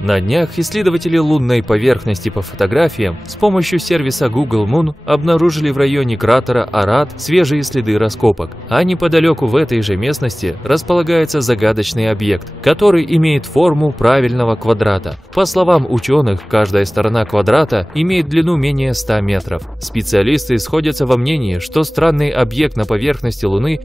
На днях исследователи лунной поверхности по фотографиям с помощью сервиса Google Moon обнаружили в районе кратера Арат свежие следы раскопок, а неподалеку в этой же местности располагается загадочный объект, который имеет форму правильного квадрата. По словам ученых, каждая сторона квадрата имеет длину менее 100 метров. Специалисты сходятся во мнении, что странный объект на поверхности Луны –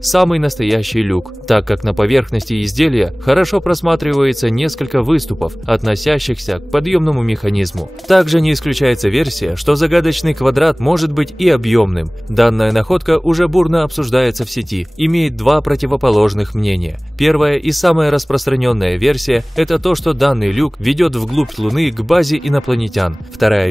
самый настоящий люк, так как на поверхности изделия хорошо просматривается несколько выступов, относящихся относящихся к подъемному механизму. Также не исключается версия, что загадочный квадрат может быть и объемным. Данная находка уже бурно обсуждается в сети, имеет два противоположных мнения. Первая и самая распространенная версия – это то, что данный люк ведет вглубь Луны к базе инопланетян. Вторая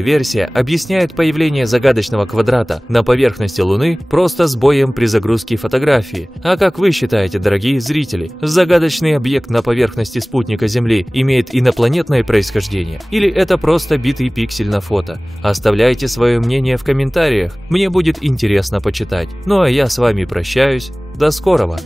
версия объясняет появление загадочного квадрата на поверхности Луны просто сбоем при загрузке фотографии. А как вы считаете, дорогие зрители, загадочный объект на поверхности спутника Земли имеет инопланетное происхождение? Или это просто битый пиксель на фото? Оставляйте свое мнение в комментариях, мне будет интересно почитать. Ну а я с вами прощаюсь, до скорого!